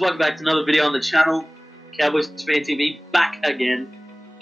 welcome back to another video on the channel. Cowboys Fan TV back again.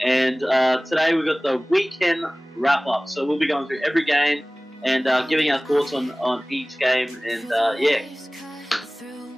And uh, today we've got the weekend wrap up. So we'll be going through every game and uh, giving our thoughts on, on each game. And uh, yeah,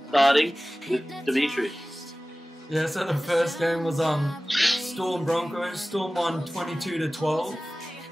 starting with Dimitri. Yeah, so the first game was um Storm Broncos. Storm won 22 to 12.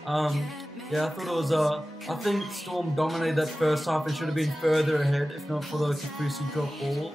Um, yeah, I thought it was uh I think Storm dominated that first half and should have been further ahead if not for the Kafusi drop ball.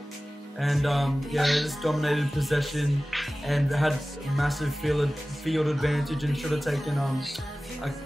And um, yeah, they just dominated possession and had massive field field advantage and should have taken um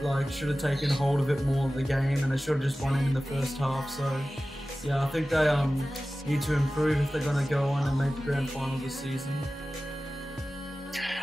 like, should have taken hold of it more of the game and they should have just won it in the first half. So yeah, I think they um need to improve if they're gonna go on and make the grand final this season.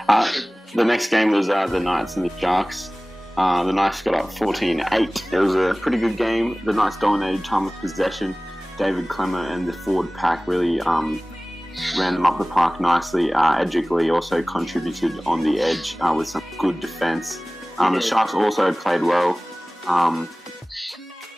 Uh, the next game was uh, the Knights and the Sharks. Uh, the Knights got up 14-8. It was a pretty good game. The Knights dominated time of possession. David Klemmer and the forward pack really um, ran them up the park nicely. Uh, Edgerly also contributed on the edge uh, with some good defence. Um, the Sharks also played well um,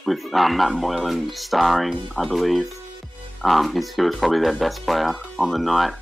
with um, Matt Moylan starring, I believe. Um, he's, he was probably their best player on the night.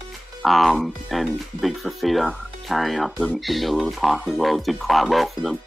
Um, and Big Fifita carrying up the, the middle of the park as well did quite well for them.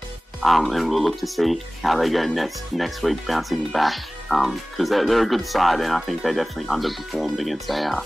Um, and we'll look to see how they go next next week, bouncing back because they're, they're a good side, and I think they definitely underperformed against a uh,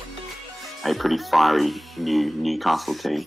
a pretty fiery new Newcastle team.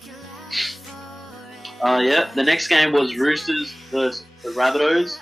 Uh, yeah, the next game was Roosters versus the Rabbitohs.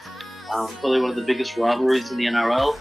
Um, probably one of the biggest rivalries in the NRL.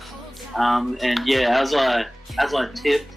Um, and yeah, as I as I tipped,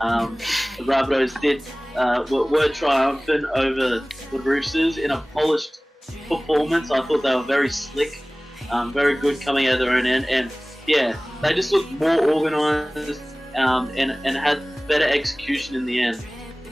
um, the Rabbitohs did uh, were, were triumphant over the Roosters in a polished performance. I thought they were very slick, um, very good coming out of their own end, and yeah, they just looked more organised um, and and had better execution in the end.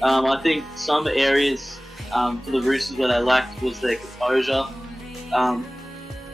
Um, I think some areas um, for the Roosters where they lacked was their composure. Um,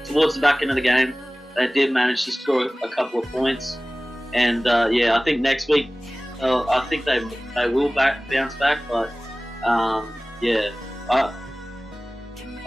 towards the back end of the game, they did manage to score a couple of points, and uh, yeah, I think next week, uh, I think they they will back bounce back, but um, yeah, I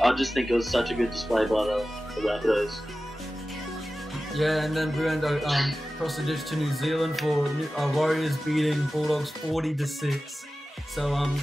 I just think it was such a good display by the, the Rabbitohs. Yeah, and then we went uh, um, across the ditch to New Zealand for New- uh, Warriors beating Bulldogs 40 to 6. So, um,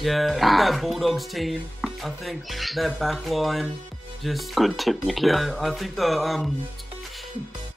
yeah, with that Bulldogs team, I think their back line just. Good tip. Yeah, I think the um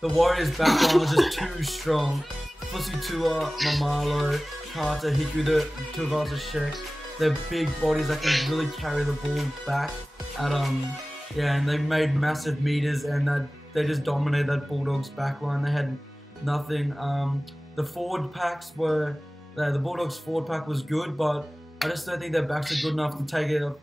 the Warriors back line was just too strong. Fusi Tua, Maumalo, Kata, Hiku, the Tuivasa-Sheck. They're big bodies that can really carry the ball back at um yeah, and they made massive meters and that they just dominated that Bulldogs back line. They had nothing. Um the forward packs were uh, the Bulldogs forward pack was good, but I just don't think their backs are good enough to take it up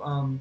um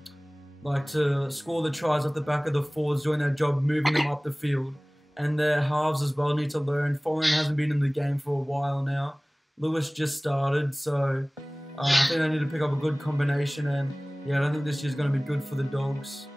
like to score the tries off the back of the forwards doing their job, moving them up the field. And their halves as well need to learn. Foran hasn't been in the game for a while now. Lewis just started, so uh, I think they need to pick up a good combination. And yeah, I don't think this year's going to be good for the Dogs.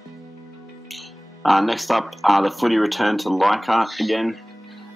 Uh, next up, uh, the footy returned to Leichhardt again,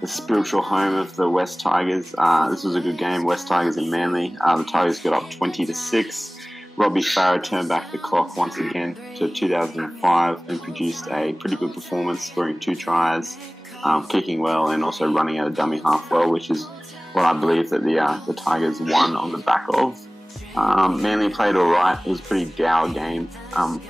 the spiritual home of the West Tigers. Uh, this was a good game. West Tigers and Manly. Uh, the Tigers got up 20 to six. Robbie Farah turned back the clock once again to 2005 and produced a pretty good performance, scoring two tries, um, kicking well, and also running out of dummy half well, which is what I believe that the uh, the Tigers won on the back of. Um, Manly played all right. It was a pretty dour game um,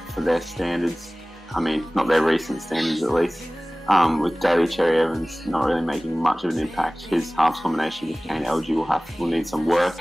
for their standards. I mean, not their recent standards at least. Um, with Daly Cherry Evans not really making much of an impact, his halves combination with Kane Elgey will have will need some work.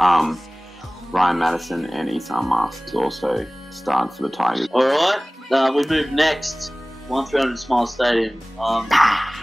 Um, Ryan Matterson and Esan Marsters also starred for the Tigers. All right, uh, we move next. One three hundred Smile Stadium. Um,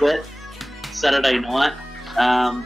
wet Saturday night. Um,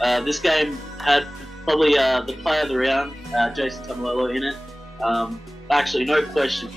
uh, this game had probably uh, the player of the round, uh, Jason Taumalolo, in it. Um, actually, no question,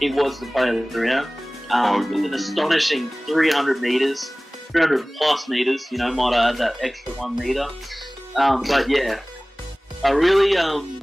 he was the player of the round. um, Oh, with an astonishing 300 meters, 300 plus meters. You know, might I add that extra one meter. Um, but yeah, a really um,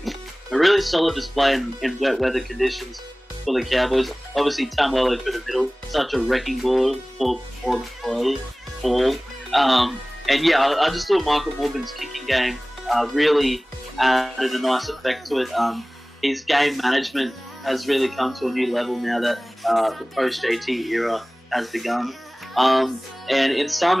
a really solid display in, in wet weather conditions for the Cowboys. Obviously, Taumalolo through the middle, such a wrecking ball for for for ball. Um, and yeah, I, I just thought Michael Morgan's kicking game uh, really added a nice effect to it. Um, his game management has really come to a new level now that uh, the post JT era has begun. Um, and in some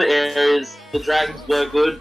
areas, the Dragons were good.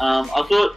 Um, I thought,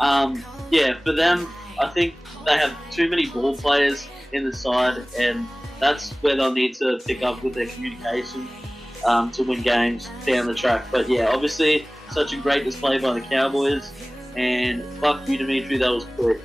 um, yeah, for them, I think they have too many ball players in the side, and that's where they'll need to pick up with their communication um, to win games down the track. But yeah, obviously, such a great display by the Cowboys, and fuck you, Dimitri, that was quick.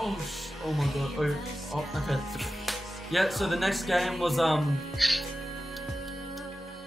Oh, sh- oh my god. Oh, oh, okay. Yeah, so the next game was, um.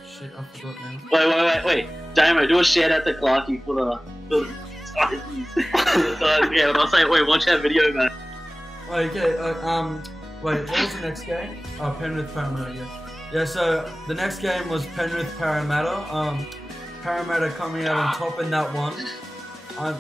Shit, I forgot now. Wait, wait, wait, wait. Damo, do a shout out to Clarky for the, for the Titans. For the Titans. yeah, and I'll say, wait, watch that video, man. Okay, uh, um, wait, what was the next game? Oh, Penrith Parramatta, yeah. Yeah, so the next game was Penrith Parramatta. Um, Parramatta coming out on top in that one, uh,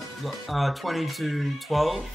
uh 20 to 12.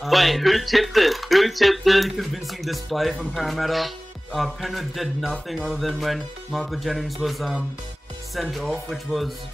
Um, Wait, who tipped it? Who tipped it? really convincing display from Parramatta. Uh, Penrith did nothing other than when Michael Jennings was um, sent off, which was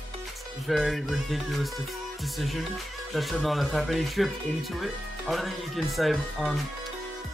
a very ridiculous de- decision. That should not have happened. He tripped into it. I don't think you can say um,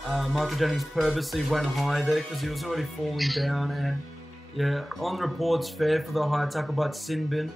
uh, Michael Jennings purposely went high there because he was already falling down. And yeah, on reports, fair for the high tackle, but sin bin.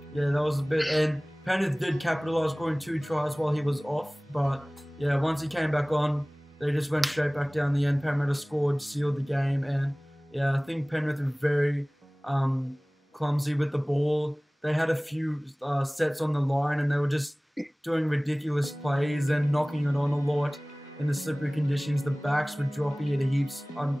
Yeah, that was a bit. And Penrith did capitalise, scoring two tries while he was off, but yeah, once he came back on, they just went straight back down the end. Parramatta scored, sealed the game, and yeah, I think Penrith were very um, clumsy with the ball. They had a few uh, sets on the line, and they were just doing ridiculous plays and knocking it on a lot in the slippery conditions. The backs were dropping at heaps un-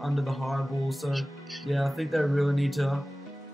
under the high ball. So yeah, I think they really need to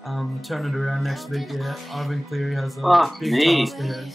um, turn it around next week. Yeah, Ivan Cleary has a Fuck big me. task ahead.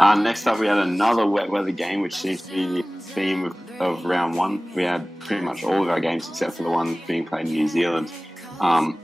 Uh, next up, we had another wet weather game, which seems to be the theme of, of round one. We had pretty much all of our games, except for the one being played in New Zealand, um,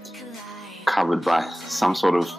covered by some sort of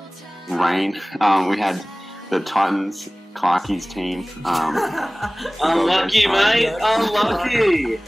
rain. Um, we had the Titans, Clarkie's team. Um, Unlucky, mate. Unlucky.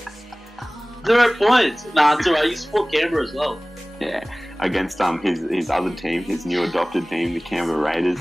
Zero points. Nah, it's alright. You support Canberra as well. yeah, against um, his, his other team, his new adopted team, the Canberra Raiders.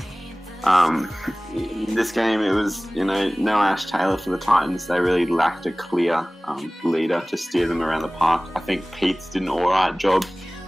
Um, in this game, it was, you know, no Ash Taylor for the Titans. They really lacked a clear um, leader to steer them around the park. I think Pete's did an alright job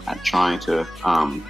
at trying to um,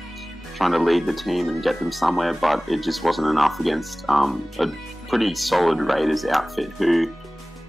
trying to lead the team and get them somewhere, but it just wasn't enough against um, a pretty solid Raiders outfit who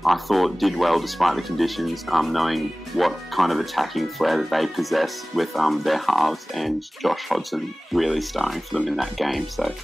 I thought did well despite the conditions, um, knowing what kind of attacking flair that they possess with um, their halves and Josh Hodgson really starring for them in that game. So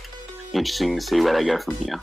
interesting to see where they go from here.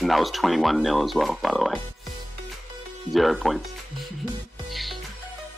And that was 21 0 as well, by the way. Zero points.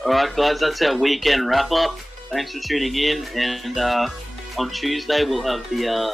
Alright, guys, that's our weekend wrap up. Thanks for tuning in. And uh, on Tuesday, we'll have the uh,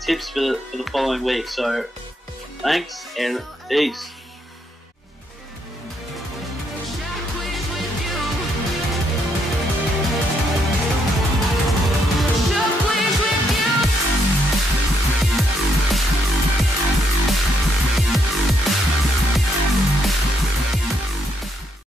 tips for the, for the following week. So thanks and peace.